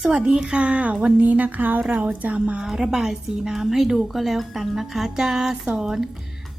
สวัสดีค่ะ วันนี้นะคะเราจะมาระบายสีน้ำให้ดูก็แล้วกันนะคะ จะสอน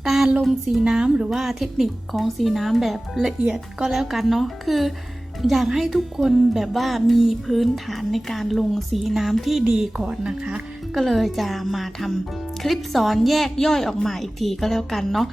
การลงสีน้ำหรือว่าเทคนิคของสีน้ำแบบละเอียดก็แล้วกันเนาะคือ อยากให้ทุกคนแบบว่ามีพื้นฐานในการลงสีน้ำที่ดีก่อนนะคะ ก็เลยจะมาทำคลิปสอนแยกย่อยออกมาอีกทีก็แล้วกันเนาะ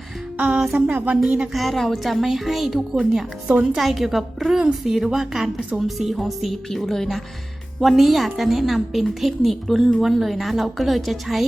สำหรับวันนี้นะคะเราจะไม่ให้ทุกคนเนี่ยสนใจเกี่ยวกับเรื่องสีหรือว่าการผสมสีของสีผิวเลยนะ วันนี้อยากจะแนะนำเป็นเทคนิคล้วนๆเลยนะ เราก็เลยจะใช้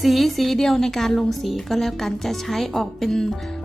สีสีเดียวในการลงสีก็แล้วกันจะใช้ออกเป็น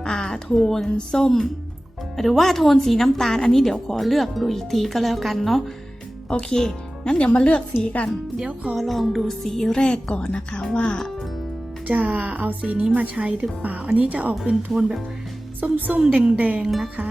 อ่าโทนส้ม หรือว่าโทนสีน้ำตาล อันนี้เดี๋ยวขอเลือกดูอีกทีก็แล้วกันเนาะโอเคงั้นเดี๋ยวมาเลือกสีกัน เดี๋ยวขอลองดูสีแรกก่อนนะคะว่า จะเอาสีนี้มาใช้หรือเปล่า อันนี้จะออกเป็นโทนแบบส้มๆ แดงๆนะคะ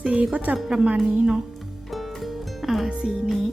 สีก็จะประมาณนี้เนาะอ่าสีนี้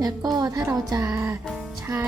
แล้วก็ถ้าเราจะใช้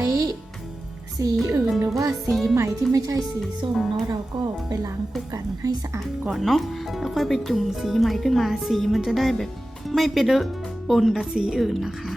สีอื่นหรือว่าสีใหม่ที่ไม่ใช่สีส้มเนาะเราก็ไปล้างคู่กันให้สะอาดก่อนเนาะแล้วค่อยไปจุ่มสีใหม่ขึ้นมาสีมันจะได้แบบไม่ไปเลอะปนกับสีอื่นนะคะ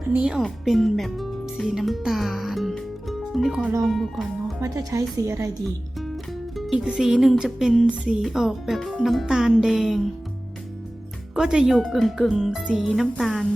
อันนี้ออกเป็นแบบสีน้ำตาลอันนี้ขอลองดูก่อนเนาะว่าจะใช้สีอะไรดี อีกสีหนึ่งจะเป็นสีออกแบบน้ำตาลแดง ก็จะอยู่กึ่งกึ่งๆสีน้ำตาล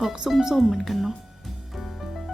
ออกส้มๆเหมือนกันเนาะ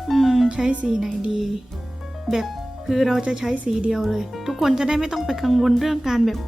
อืม ใช้สีไหนดี แบบคือเราจะใช้สีเดียวเลย ทุกคนจะได้ไม่ต้องไปกังวลเรื่องการแบบ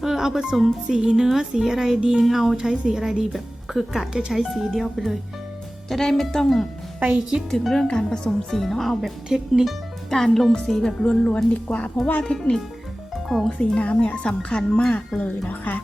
เออเอาผสมสีเนื้อสีอะไรดีเงาใช้สีอะไรดีแบบ คือกะจะใช้สีเดียวไปเลย จะได้ไม่ต้องไปคิดถึงเรื่องการผสมสีเนาะเอาแบบเทคนิคการลงสีแบบล้วนๆดีกว่า เพราะว่าเทคนิคของสีน้ำเนี่ยสำคัญมากเลยนะคะ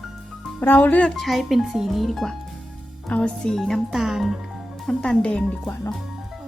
เราเลือกใช้เป็นสีนี้ดีกว่า เอาสีน้ำตาล น้ำตาลแดงดีกว่าเนาะ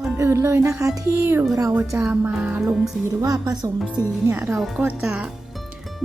ก่อนอื่นเลยนะคะที่เราจะมาลงสีหรือว่าผสมสีเนี่ยเราก็จะ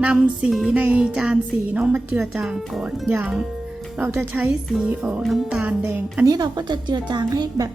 นำสีในจานสีเนาะมาเจือจางก่อนอย่าง เราจะใช้สีออกน้ำตาลแดง อันนี้เราก็จะเจือจางให้แบบ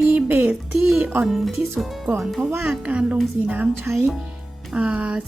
มีเบสที่อ่อนที่สุดก่อน เพราะว่าการลงสีน้ำใช้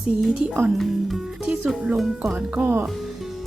สีที่อ่อนที่สุดลงก่อนก็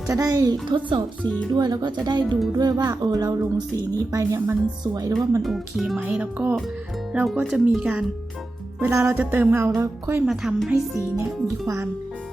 จะได้ทดสอบสีด้วยแล้วก็จะได้ดูด้วยว่าเออเราลงสีนี้ไปเนี่ยมันสวยหรือว่ามันโอเคไหมแล้วก็เราก็จะมีการ เวลาเราจะเติมเงาเราค่อยมาทำให้สีเนี่ยมีความ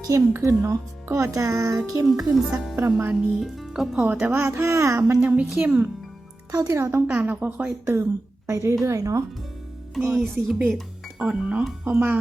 เข้มขึ้นเนาะก็จะเข้มขึ้นสักประมาณนี้ ก็พอแต่ว่าถ้ามันยังไม่เข้ม เท่าที่เราต้องการเราก็ค่อยเติมไปเรื่อยๆเนาะนี่สีเบจอ่อนเนาะพอมา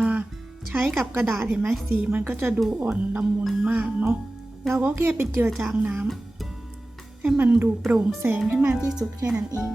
ใช้กับกระดาษเห็นไหมสีมันก็จะดูอ่อนละมุนมากเนาะ เราก็แค่ไปเจือจางน้ำให้มันดูโปร่งแสงให้มากที่สุดแค่นั้นเอง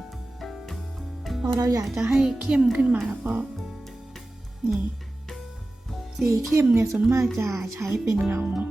พอเราอยากจะให้เข้มขึ้นมาแล้วก็นี่สีเข้มเนี่ยส่วนมากจะใช้เป็นเงาเนาะ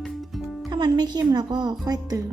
ถ้ามันไม่เข้มเราก็ค่อยเติม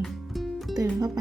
เติมเข้าไป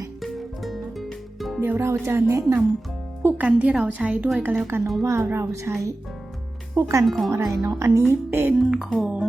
เดี๋ยวเราจะแนะนำผู้กันที่เราใช้ด้วยกันแล้วกันเนาะว่าเราใช้ผู้กันของอะไรเนาะอันนี้เป็นของ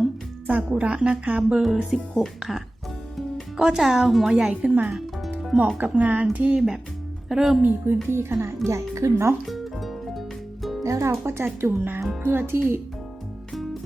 ซากุระนะคะเบอร์ 16 ค่ะ ก็จะหัวใหญ่ขึ้นมา เหมาะกับงานที่แบบเริ่มมีพื้นที่ขนาดใหญ่ขึ้นเนาะแล้วเราก็จะจุ่มน้ำเพื่อที่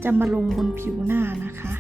จะมาลงบนผิวหน้านะคะ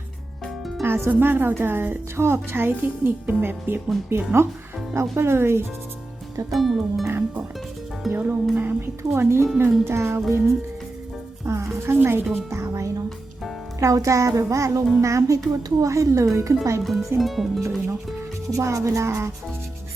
อ่าส่วนมากเราจะชอบใช้เทคนิคเป็นแบบเปียกบนเปียกเนาะเราก็เลยจะต้องลงน้ำก่อน เดี๋ยวลงน้ำให้ทั่วนิดนึงจะเว้นข้างในดวงตาไว้เนาะ เราจะแบบว่าลงน้ำให้ทั่วๆ ให้เลยขึ้นไปบนเส้นผมเลยเนาะเพราะว่าเวลา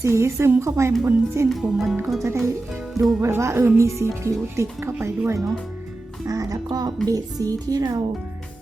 สีซึมเข้าไปบนเส้นผมมันก็จะได้ดูแบบว่าเออมีสีผิวติดเข้าไปด้วยเนาะอ่าแล้วก็เบสสีที่เรา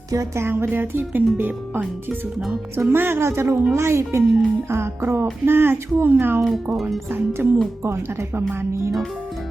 เจือจางไว้แล้วที่เป็นเบสอ่อนที่สุดเนาะส่วนมากเราจะลงไล่เป็นอ่ากรอบหน้าช่วงเงาก่อนสันจมูกก่อนอะไรประมาณนี้เนาะ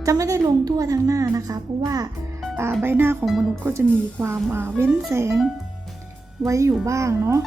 จะไม่ได้ลงทั่วทั้งหน้านะคะ เพราะว่าอ่าใบหน้าของมนุษย์ก็จะมีความาเว้นแสง ไว้อยู่บ้างเนาะ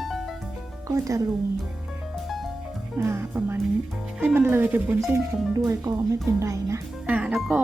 ก็จะลงอ่าประมาณนี้ให้มันเลยไปบนเส้นผมด้วยก็ไม่เป็นไรนะอ่าแล้วก็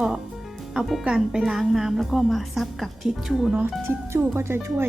เอาผู้กันไปล้างน้ำแล้วก็มาซับกับทิชชู่เนาะทิชชู่ก็จะช่วย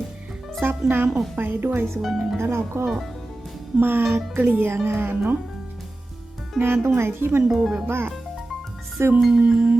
ซับน้ำออกไปด้วยส่วนหนึ่งแล้วเราก็มาเกลี่ยงานเนาะงานตรงไหนที่มันดูแบบว่า ซึม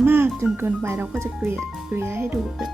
มากจนเกินไปเราก็จะเกลี่ยเกลี่ยให้ดูแบบ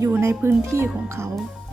อยู่ในพื้นที่ของเขา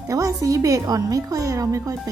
แต่ว่าสีเบจอ่อนไม่ค่อยเราไม่ค่อยไป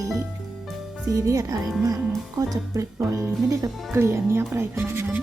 ซีเรียสอะไรมากเนาะก็จะเปรยไม่ได้แบบเกลี่ยเนี้ยอะไรขนาดนั้น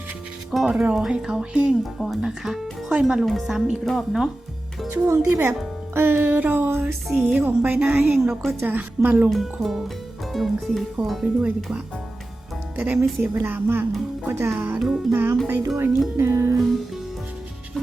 ก็รอให้เขาแห้งก่อนนะคะ ค่อยมาลงซ้ำอีกรอบเนาะช่วงที่แบบเออรอสีของใบหน้าแห้งเราก็จะมาลงคอลงสีคอไปด้วยดีกว่าจะได้ไม่เสียเวลามากเนาะก็จะลูบน้ำไปด้วยนิดนึง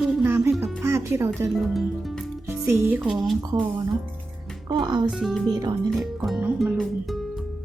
ลูบน้ำให้กับภาพที่เราจะลงสีของคอเนาะ ก็เอาสีเบจอ่อนนี่แหละก่อนเนาะมาลง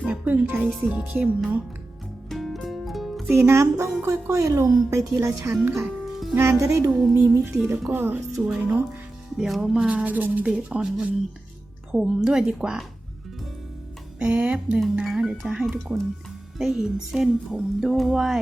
อย่าเพิ่งใช้สีเข้มเนาะ สีน้ำต้องค่อยๆลงไปทีละชั้นค่ะ งานจะได้ดูมีมิติแล้วก็สวยเนาะ เดี๋ยวมาลงเบจอ่อนบนผมด้วยดีกว่า แป๊บหนึ่งนะ เดี๋ยวจะให้ทุกคนได้เห็นเส้นผมด้วย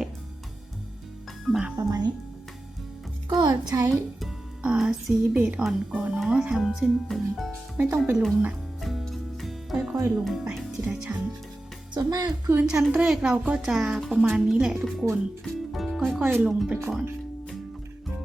มาประมาณนี้ ก็ใช้ สีเบจอ่อนก่อนเนาะทำเส้นผมไม่ต้องไปลงหนักค่อยๆลงไปทีละชั้น ส่วนมากพื้นชั้นแรกเราก็จะประมาณนี้แหละทุกคน ค่อยๆลงไปก่อน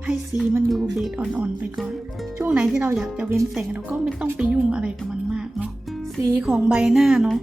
ให้สีมันอยู่เบสอ่อนๆไปก่อน ช่วงไหนที่เราอยากจะเว้นแสงเราก็ไม่ต้องไปยุ่งอะไรกับมันมากเนาะสีของใบหน้าเนาะ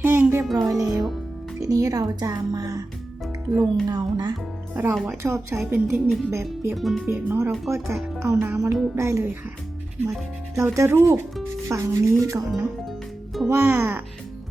แห้งเรียบร้อยแล้ว ทีนี้เราจะมาลงเงานะ เราอะชอบใช้เป็นเทคนิคแบบเปียกบนเปียกเนาะเราก็จะเอาน้ำมาลูบได้เลยค่ะมาเราจะรูปฝั่งนี้ก่อนเนาะเพราะว่า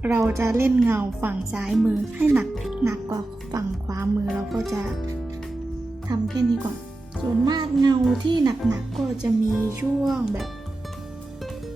เราจะเล่นเงาฝั่งซ้ายมือให้หนักหนักกว่าฝั่งขวามือเราก็จะทำแค่นี้ก่อน ส่วนมากเงาที่หนักๆก็จะมีช่วงแบบ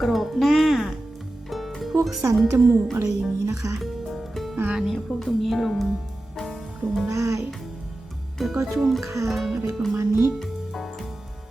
กรอบหน้า พวกสันจมูกอะไรอย่างนี้นะคะ อ่าเนี่ยพวกตรงนี้ลงลงได้ แล้วก็ช่วงคางอะไรประมาณนี้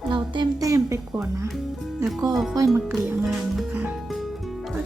เราเต้มเต้มๆไปก่อนนะ แล้วก็ค่อยมาเกลี่ยงานนะคะ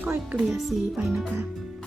ค่อยๆเกลี่ยสีไปนะคะ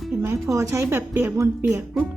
เห็นไหมพอใช้แบบเปียกบนเปียกปุ๊บ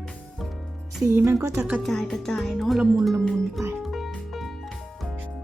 สีมันก็จะกระจายกระจายเนาะละมุนละมุนไป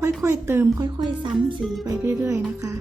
ค่อยๆเติมค่อยๆซ้ำสีไปเรื่อย ๆ นะคะ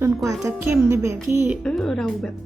จนกว่าจะเข้มในแบบที่เออเราแบบ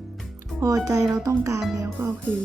พอใจเราต้องการแล้วก็คือ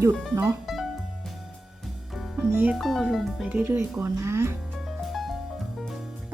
หยุดเนาะ นี้ก็ลงไปเรื่อยๆก่อนนะ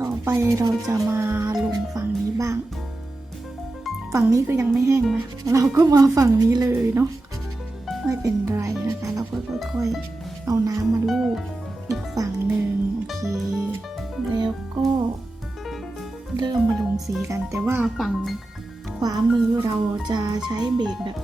ต่อไปเราจะมาลงฝั่งนี้บ้าง ฝั่งนี้ก็ยังไม่แห้งนะ เราก็มาฝั่งนี้เลยเนาะ ไม่เป็นไรนะคะ เราก็ค่อยๆ เอาน้ำมาลูบอีกฝั่งหนึ่งโอเค แล้วก็เริ่มมาลงสีกัน แต่ว่าฝั่งขวามือเราจะใช้เบสแบบ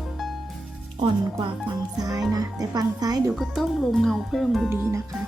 อ่อนกว่าฝั่งซ้ายนะ แต่ฝั่งซ้ายเดี๋ยวก็ต้องลงเงาเพิ่มอยู่ดีนะคะ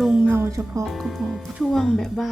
ลงเงาเฉพาะก็พอช่วงแบบว่า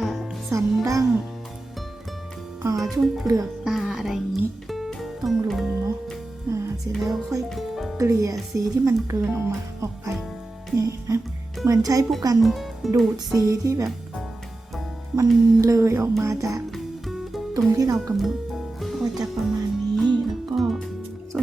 สันดั้งช่วงเปลือกตาอะไรอย่างนี้ ต้องลงเนาะเสร็จแล้วค่อยเกลี่ยสีที่มันเกินออกมาออกไปนี่นะเหมือนใช้ผู้กันดูดสีที่แบบ มันเลยออกมาจากตรงที่เรากำหนดก็จะประมาณ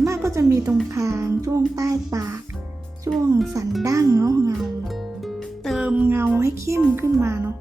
มากก็จะมีตรงคางช่วงใต้ปาก ช่วงสันดั้งเนาะเงา เติมเงาให้เข้มขึ้นมาเนาะ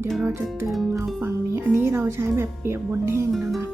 เดี๋ยวเราจะเติมเงาฝั่งนี้ อันนี้เราใช้แบบเปียกบนแห้งแล้วนะ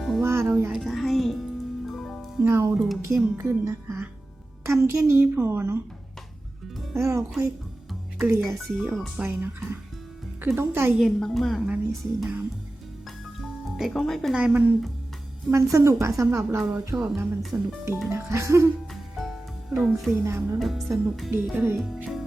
เพราะว่าเราอยากจะให้เงาดูเข้มขึ้นนะคะทำแค่นี้พอเนาะแล้วเราค่อยเกลี่ยสีออกไปนะคะ คือต้องใจเย็นมากๆนะในสีน้ำแต่ก็ไม่เป็นไรมัน มันสนุกอะสำหรับเราเราชอบนะ มันสนุกดีนะคะ ลงสีน้ำแล้วแบบสนุกดีก็เลย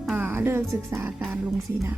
อ่าเลือกศึกษาการลงสีน้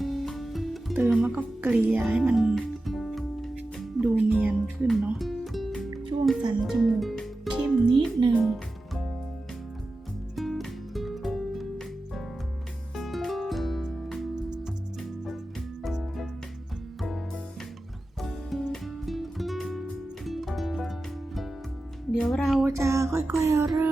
ำเติมแล้วก็เกลี่ยให้มันดูเนียนขึ้นเนาะช่วงสันจมูกเข้มนิดนึง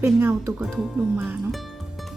เป็นเงาตกกระทบลงมาเนาะ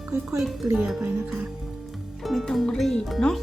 ค่อยๆเกลี่ยไปนะคะ ไม่ต้องรีบเนาะ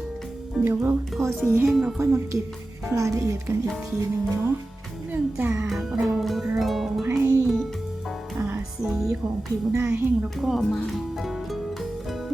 เดี๋ยวเราพอสีแห้งเราค่อยมาเก็บรายละเอียดกันอีกทีหนึ่งเนาะเนื่องจากเรารอให้อ่าสีของผิวหน้าแห้งแล้วก็มา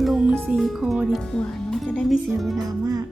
ลงสีคอดีกว่าเนาะจะได้ไม่เสียเวลามาก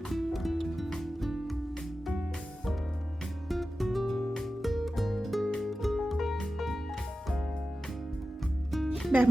แบบ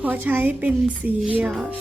พอใช้เป็นสี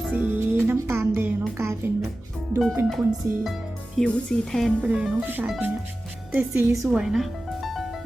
สีน้ำตาลแดงแล้วกลายเป็นแบบดูเป็นคนสีผิวสีแทนไปเลยเนาะผู้ชายคนนี้แต่สีสวยนะ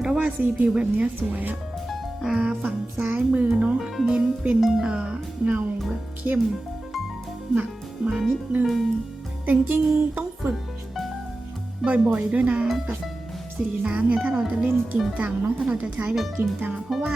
เราว่าสีผิวแบบนี้สวยอะอ่าฝั่งซ้ายมือเนาะเน้นเป็นเงาแบบเข้มหนักมานิดนึง แต่จริงต้องฝึกบ่อยๆด้วยนะกับสีน้ำเนี่ยถ้าเราจะเล่นจริงจังเนาะถ้าเราจะใช้แบบจริงจังอะเพราะว่า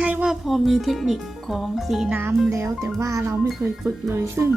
ใช่ว่าพอมีเทคนิคของสีน้ำแล้ว แต่ว่าเราไม่เคยฝึกเลย ซึ่ง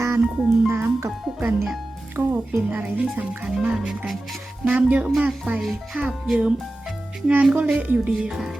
การคุมน้ำกับผู้กันเนี่ยก็เป็นอะไรที่สำคัญมากเหมือนกัน น้ำเยอะมากไปภาพเยิ้ม งานก็เละอยู่ดีค่ะ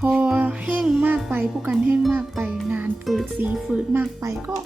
พอแห้งมากไปผู้กันแห้งมากไป งานฝืดสีฝืดมากไปก็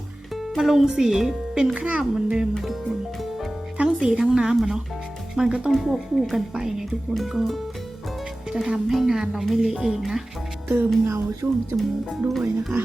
มาลงสีเป็นคราบเหมือนเดิมค่ะทุกคน ทั้งสีทั้งน้ำอะเนาะมันก็ต้องควบคู่กันไปไงทุกคนก็ จะทำให้งานเราไม่เละเองนะ เติมเงาช่วงจมูกด้วยนะคะ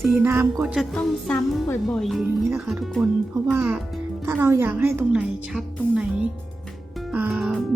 สีน้ำก็จะต้องซ้ำบ่อยๆอยู่อย่างนี้นะคะ ทุกคน เพราะว่าถ้าเราอยากให้ตรงไหนชัดตรงไหน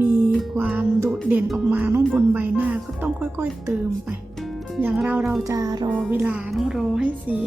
มีความโดดเด่นออกมาน้องบนใบหน้าก็ต้องค่อยๆเติมไป อย่างเราเราจะรอเวลาน้องรอให้สี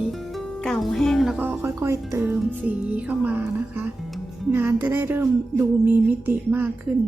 เก่าแห้งแล้วก็ค่อยๆเติมสีเข้ามานะคะ งานจะได้เริ่มดูมีมิติมากขึ้น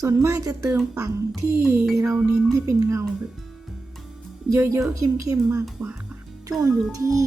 ส่วนมากจะเติมฝั่งที่เราเน้นให้เป็นเงาแบบเยอะๆเข้มๆมากกว่า ช่วงอยู่ที่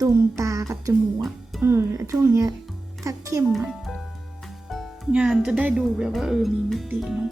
ตรงตากับจมูกเออช่วงเนี้ยถ้าเข้มหน่อยงานจะได้ดูแบบว่าเออมีมิติเนาะ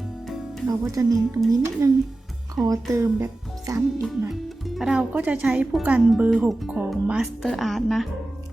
เราก็จะเน้นตรงนี้นิดนึงขอเติมแบบซ้ำอีกหน่อย เราก็จะใช้ผู้กันเบอร์ 6 ของ Master Art นะ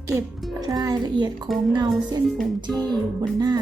เก็บรายละเอียดของเงาเส้นผมที่อยู่บนหน้า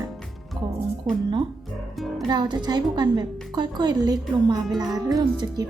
ของคนเนาะ เราจะใช้ผู้กันแบบค่อยๆเล็กลงมาเวลาเริ่มจะเก็บ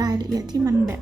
รายละเอียดที่มันแบบ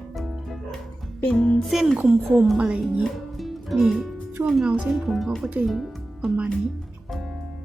เป็นเส้นคมๆอะไรอย่างนี้ นี่ช่วงเงาเส้นผมเขาก็จะอยู่ประมาณนี้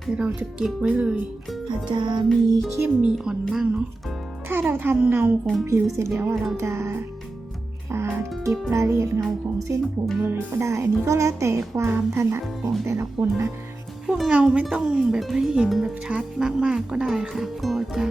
เดี๋ยวเราจะเก็บไว้เลย อาจจะมีเข้มมีอ่อนบ้างเนาะ ถ้าเราทำเงาของผิวเสร็จแล้วอะเราจะเก็บรายละเอียดเงาของเส้นผมเลยก็ได้ อันนี้ก็แล้วแต่ความถนัดของแต่ละคนนะ พวกเงาไม่ต้องแบบให้เห็นแบบชัดมากๆก็ได้ค่ะ ก็จะ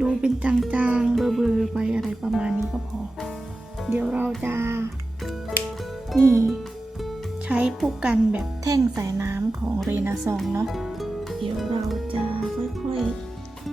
ดูเป็นจางๆ เบลอๆไปอะไรประมาณนี้ก็พอ เดี๋ยวเราจะ นี่ใช้ผู้กันแบบแท่งสายน้ำของเรนาซองเนาะ เดี๋ยวเราจะค่อย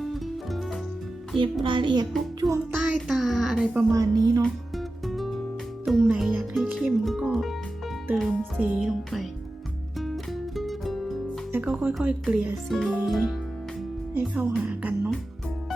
ๆเก็บรายละเอียดพวกช่วงใต้ตาอะไรประมาณนี้เนาะ ตรงไหนอยากให้เข้มก็เติมสีลงไป ก็ค่อยๆ เกลี่ยสีให้เข้าหากันเนาะ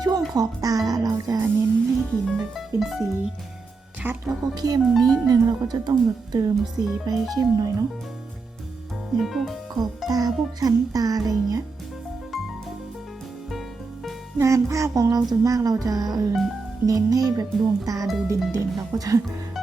ช่วงขอบตาเราจะเน้นให้เห็นแบบเป็นสีชัดแล้วก็เข้มนิดนึงเราก็จะต้องแบบเติมสีไปเข้มหน่อยเนาะเนี่ยพวกขอบตาพวกชั้นตาอะไรเงี้ย งานภาพของเราส่วนมากเราจะเออเน้นให้แบบดวงตาดูเด่นๆ เราก็จะ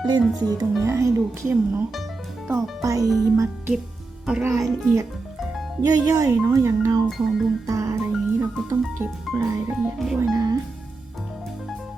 เล่นสีตรงเนี้ยให้ดูเข้มเนาะ ต่อไปมาเก็บรายละเอียด ย่อยๆเนาะอย่างเงาของดวงตาอะไรอย่างนี้เราก็ต้องเก็บรายละเอียดด้วยนะ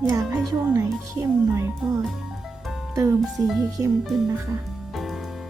อยากให้ช่วงไหนเข้มหน่อยก็เติมสีให้เข้มขึ้นนะคะ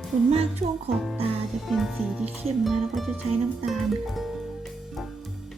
ส่วนมากช่วงขอบตาจะเป็นสีที่เข้มนะแล้วก็จะใช้น้ำตาล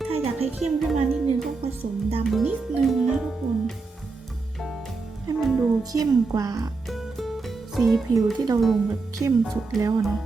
ถ้าอยากให้เข้มขึ้นมานิดนึงก็ผสมดำนิดนึงนะทุกคนให้มันดูเข้มกว่า สีผิวที่เราลงแบบเข้มสุดแล้วอะเนาะ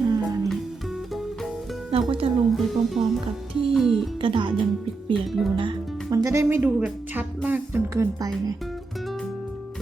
อ่านี่ เราก็จะลงไปพร้อมๆกับที่กระดาษยังเปียกๆอยู่นะ มันจะได้ไม่ดูแบบชัดมากจนเกินไปไง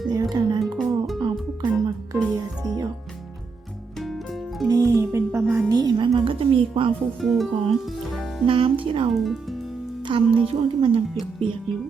แล้วจากนั้นก็เอาพวกกันมาเกลี่ยสีออก นี่เป็นประมาณนี้เห็นไหมมันก็จะมีความฟูๆของน้ำที่เราทำในช่วงที่มันยังเปียกๆอยู่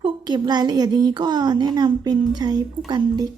พวกเก็บรายละเอียดอย่างนี้ก็แนะนำเป็นใช้ผู้กันเล็ก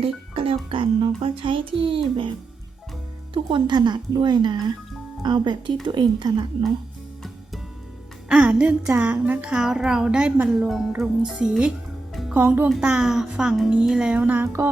เล็กก็แล้วกันเนาะก็ใช้ที่แบบทุกคนถนัดด้วยนะ เอาแบบที่ตัวเองถนัดเนาะอ่าเนื่องจากนะคะเราได้มาลองลงสีของดวงตาฝั่งนี้แล้วนะก็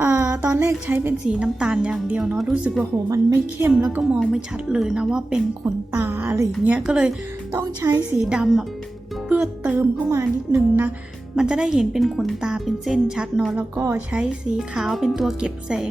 อ่าตอนแรกใช้เป็นสีน้ำตาลอย่างเดียวเนาะรู้สึกว่าโหมันไม่เข้มแล้วก็มองไม่ชัดเลยนะว่าเป็นขนตาอะไรเงี้ยก็เลยต้องใช้สีดำเพื่อเติมเข้ามานิดนึงนะมันจะได้เห็นเป็นขนตาเป็นเส้นชัดเนาะแล้วก็ใช้สีขาวเป็นตัวเก็บแสง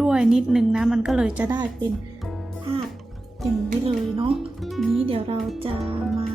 ด้วยนิดนึงนะมันก็เลยจะได้เป็น เลยเนาะนี้เดี๋ยวเราจะมา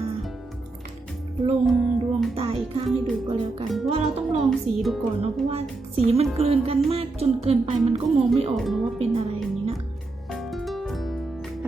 ลงดวงตาอีกข้างให้ดูก็แล้วกันเพราะว่าเราต้องลองสีดูก่อนเนาะเพราะว่าสีมันกลืนกันมากจนเกินไปมันก็มองไม่ออกนะว่าเป็นอะไรอย่างนี้นะ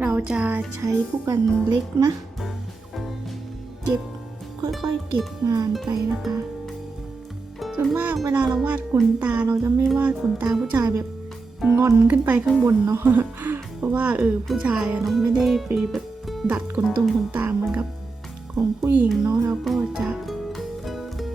เราจะใช้ผู้กันเล็กนะเก็บค่อยๆเก็บงานไปนะคะส่วนมากเวลาเราวาดขนตาเราจะไม่วาดขนตาผู้ชายแบบงอนขึ้นไปข้างบนเนาะ เพราะว่าเออผู้ชายอะเนาะไม่ได้ไปแบบดัดขนตรงขนตาเหมือนกับของผู้หญิงเนาะเราก็จะ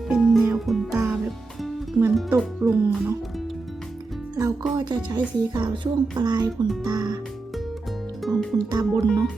เป็นแนวขนตาแบบเหมือนตกลงเนาะเราก็จะใช้สีขาวช่วงปลายขนตา ของขนตาบนเนาะ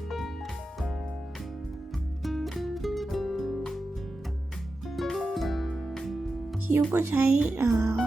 คิ้วก็ใช้อ่อ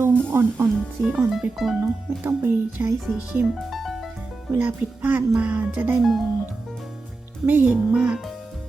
ลงอ่อนๆสีอ่อนไปก่อนเนาะไม่ต้องไปใช้สีเข้ม เวลาผิดพลาดมาจะได้มอง ไม่เห็นมาก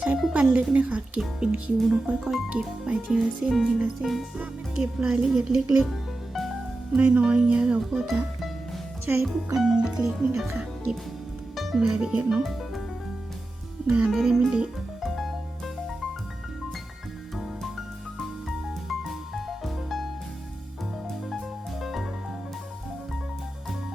ใช้ผู้กันลึกนะคะเก็บเป็นคิ้วเนาะค่อยๆ เก็บไปทีละเส้นทีละเส้น เก็บรายละเอียดเล็กๆน้อยๆอย่างเงี้ยเราก็จะใช้ผู้กันเล็กๆนี่แหละค่ะเก็บรายละเอียดเนาะงานจะได้ไม่เละ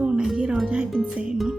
ช่วงไหนที่เราจะให้เป็นแสงเนาะ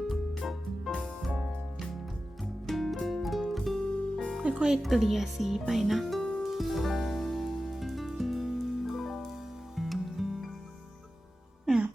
ค่อยๆเกลี่ยสีไปนะ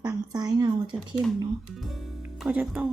ฝั่งซ้ายเงาจะเข้มเนาะก็จะต้อง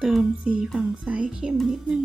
เติมสีฝั่งซ้ายเข้มนิดนึง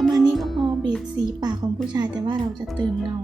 ประมาณนี้ก็พอบีดสีปากของผู้ชายแต่ว่าเราจะเติมเงา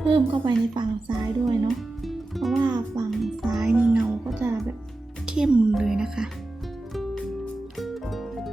เพิ่มเข้าไปในฝั่งซ้ายด้วยเนาะเพราะว่าฝั่งซ้ายในเงาก็จะแบบเข้มเลยนะคะ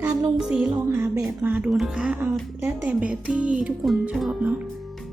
การลงสีลองหาแบบมาดูนะคะ เอาแล้วแต่แบบที่ทุกคนชอบเนาะ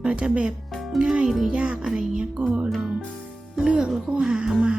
เราจะแบบง่ายหรือยากอะไรเงี้ยก็ลองเลือกแล้วก็หามา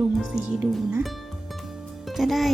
ลงสีดูนะ จะได้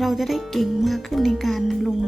เราจะได้เก่งมากขึ้นในการลง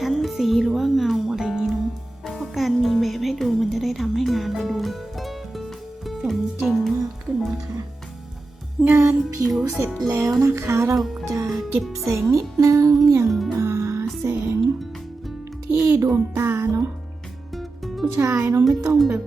ชั้นสีหรือว่าเงาอะไรอย่างนี้เนาะเพราะการมีแบบให้ดูมันจะได้ทำให้งานเราดูสมจริงมากขึ้นนะคะ งานผิวเสร็จแล้วนะคะ เราจะเก็บแสงนิดนึงอย่างาแสงที่ดวงตาเนาะผู้ชายเนาะไม่ต้องแบบ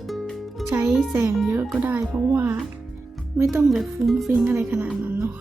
ใช้แสงเยอะก็ได้ เพราะว่าไม่ต้องแบบฟุ้งฟิ้งอะไรขนาดนั้นเนาะ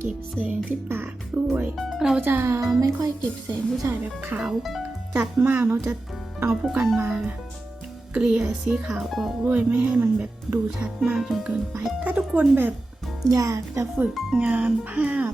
เก็บแสงที่ปากด้วย เราจะไม่ค่อยเก็บแสงผู้ชายแบบขาว จัดมากเนาะจะเอาผู้กันมาเกลี่ยสีขาวออกด้วยไม่ให้มันแบบดูชัดมากจนเกินไป ถ้าทุกคนแบบอยากจะฝึกงานภาพ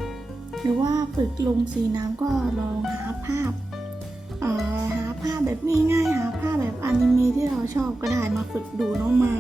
หรือว่าฝึกลงสีน้ำก็ลองหาภาพาหาภาพแบบง่ายๆ หาภาพแบบอนิเมะที่เราชอบก็ได้มาฝึกดูเนาะมา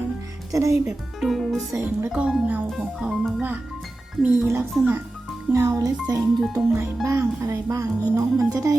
จะได้แบบดูแสงแล้วก็เงาของเขาเนาะว่า มีลักษณะ เงาและแสงอยู่ตรงไหนบ้างอะไรบ้างนี้เนาะมันจะได้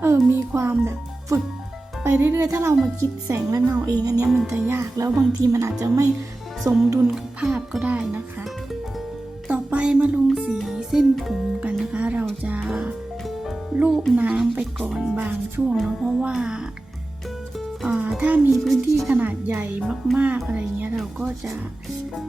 เออมีความแบบฝึกไปเรื่อยๆ ถ้าเรามาคิดแสงและเงาเองอันนี้มันจะยากแล้วบางทีมันอาจจะไม่สมดุลกับภาพก็ได้นะคะ ต่อไปมาลงสีเส้นผมกันนะคะ เราจะลูบน้ำไปก่อนบางช่วงเนาะเพราะว่าอ่าถ้ามีพื้นที่ขนาดใหญ่มากๆอะไรเงี้ยเราก็จะ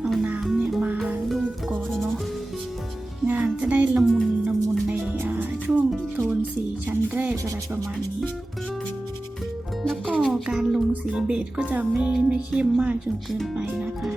เอาน้ำเนี่ยมาลูบก่อนเนาะ งานจะได้ละมุนละมุนในช่วงโทนสีชั้นแรกอะไรประมาณนี้ แล้วก็การลงสีเบจก็จะไม่ไม่เข้มมากจนเกินไปนะคะ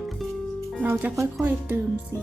เราจะค่อยๆเติมสี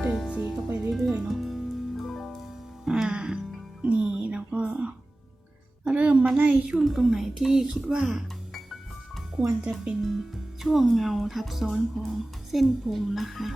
เติมสีเข้าไปเรื่อยๆเนาะอ่านี่แล้วก็ เริ่มมาไล่ช่วงตรงไหนที่คิดว่า ควรจะเป็นช่วงเงาทับซ้อนของ ส้นผมนะคะ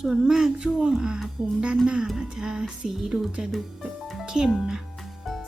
ส่วนมากช่วงอ่าผมด้านหน้านะจะสีดูจะดูแบบเข้มนะ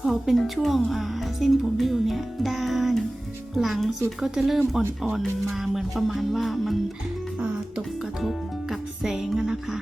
พอเป็นช่วงอ่าเส้นผมที่อยู่เนี่ยด้านหลังสุดก็จะเริ่มอ่อนๆมาเหมือนประมาณว่ามันตกกระทบกับแสงนะคะ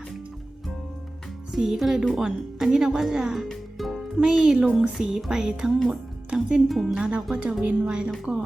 สีก็เลยดูอ่อน อันนี้เราก็จะไม่ลงสีไปทั้งหมดทั้งเส้นผมนะ เราก็จะเว้นไว้แล้วก็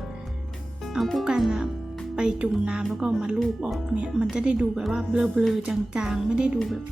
เอาผู้กันอะ ไปจุ่มน้ำแล้วก็มาลูบออกเนี่ย มันจะได้ดูแบบว่าเบลอๆจางๆ ไม่ได้ดูแบบ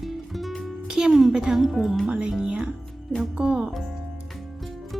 เข้มไปทั้งผมอะไรเงี้ย แล้วก็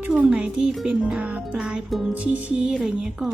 ช่วงไหนที่เป็นปลายผมชี้ๆอะไรเงี้ยก็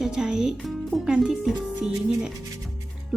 จะใช้ผู้กันที่ติดสีนี่แหละ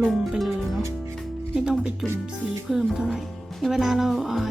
ลงไปเลยเนาะไม่ต้องไปจุ่มสีเพิ่มเท่าไหร่ในเวลาเรา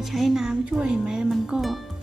ใช้น้ำช่วยเห็นไหมมันก็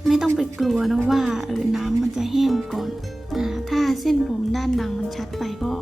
ไม่ต้องไปกลัวนะว่าเออน้ำมันจะแห้งก่อนอถ้าเส้นผมด้านหลังมันชัดไปก็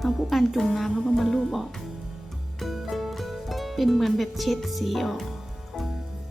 เอาผู้กันจุ่มน้ำแล้วก็มาลูบออก เป็นเหมือนแบบเช็ดสีออก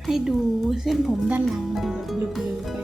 ให้ดูเส้นผมด้านหลังมันแบบเบลอๆไป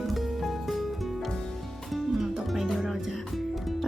ต่อไปเดี๋ยวเราจะ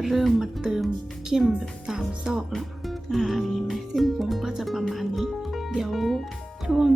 เริ่มมาเติมเข้มแบบตามซอกแล้วอ่าเห็นไหมเส้นผมก็จะประมาณนี้ เดี๋ยวช่วง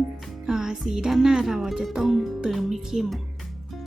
สีด้านหน้าเราจะต้องเติมให้เข้ม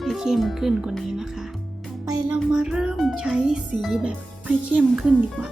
ให้เข้มขึ้นกว่านี้นะคะ ต่อไปเรามาเริ่มใช้สีแบบให้เข้มขึ้นดีกว่า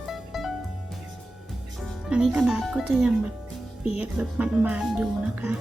อันนี้กระดาษก็จะยังแบบเปียกแบบมาดๆอยู่นะคะ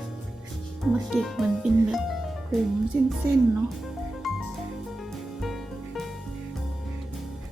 มาเก็บเหมือนเป็นแบบผมเส้นๆเนาะ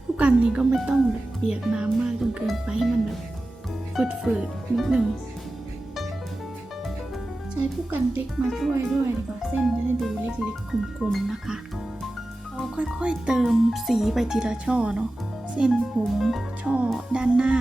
ผู้กันนี้ก็ไม่ต้องแบบเปียกน้ำมากจนเกินไปให้มันแบบฝืดๆนิดหนึ่งใช้ผู้กันเล็กมาช่วยด้วยดีกว่าเส้นจะได้ดูเล็กๆคมๆนะคะเราค่อยๆเติมสีไปทีละช่อเนาะเส้นผมช่อด้านหน้า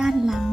ด้านหลัง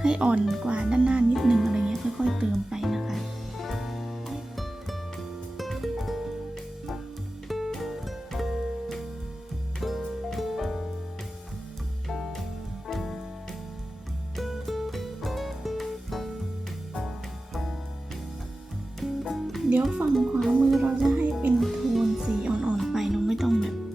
ให้อ่อนกว่าด้านหน้านิดนึงอะไรเงี้ยค่อยๆเติมไปนะ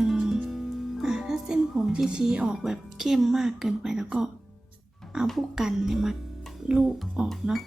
นิดนึงอ่าถ้าเส้นผมที่ชี้ออกแบบเข้มมากเกินไปแล้วก็เอาพวกกันเนี่ยมาลูบออกเนาะ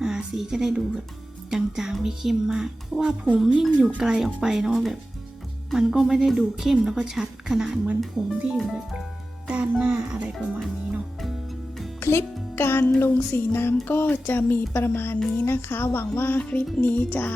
อ่าสีจะได้ดูแบบจางๆไม่เข้มมาก เพราะว่าผมยิ่งอยู่ไกลออกไปเนาะแบบ มันก็ไม่ได้ดูเข้มแล้วก็ชัดขนาดเหมือนผมที่อยู่แบบด้านหน้าอะไรประมาณนี้เนาะคลิปการลงสีน้ำก็จะมีประมาณนี้นะคะ หวังว่าคลิปนี้จะ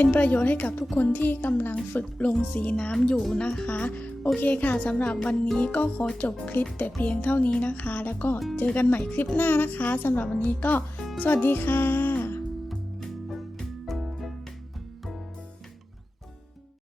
เป็นประโยชน์ให้กับทุกคนที่กำลังฝึกลงสีน้ำอยู่นะคะ โอเคค่ะสำหรับวันนี้ก็ขอจบคลิปแต่เพียงเท่านี้นะคะ แล้วก็เจอกันใหม่คลิปหน้านะคะสำหรับวันนี้ก็สวัสดีค่ะ